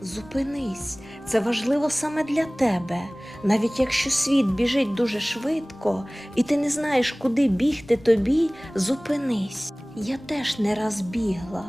Зупинись, це важливо саме для тебе. Навіть якщо світ біжить дуже швидко, і ти не знаєш, куди бігти тобі, зупинись. Я теж не раз бігла,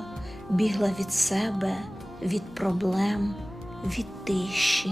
бігла від себе, від проблем, від тиші.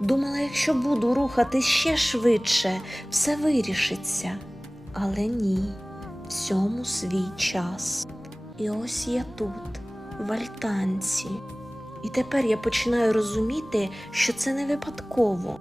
Думала, якщо буду рухатись ще швидше, все вирішиться. Але ні, всьому свій час. І ось я тут, в альтанці. І тепер я починаю розуміти, що це не випадково.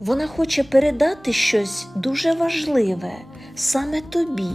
Вона хоче передати щось дуже важливе саме тобі.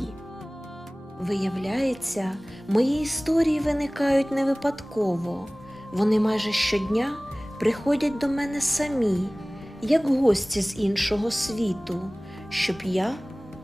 Виявляється, мої історії виникають не випадково. Вони майже щодня приходять до мене самі, як гості з іншого світу, щоб я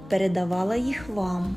передавала їх вам.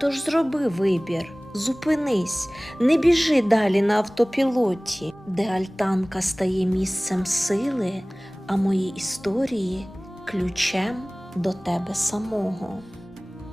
Тож зроби вибір, зупинись, не біжи далі на автопілоті, де альтанка стає місцем сили, а мої історії ключем до тебе самого.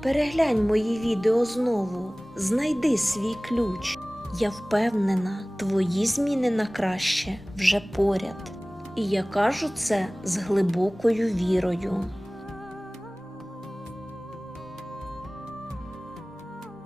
Переглянь мої відео знову, знайди свій ключ. Я впевнена, твої зміни на краще вже поряд. І я кажу це з глибокою вірою.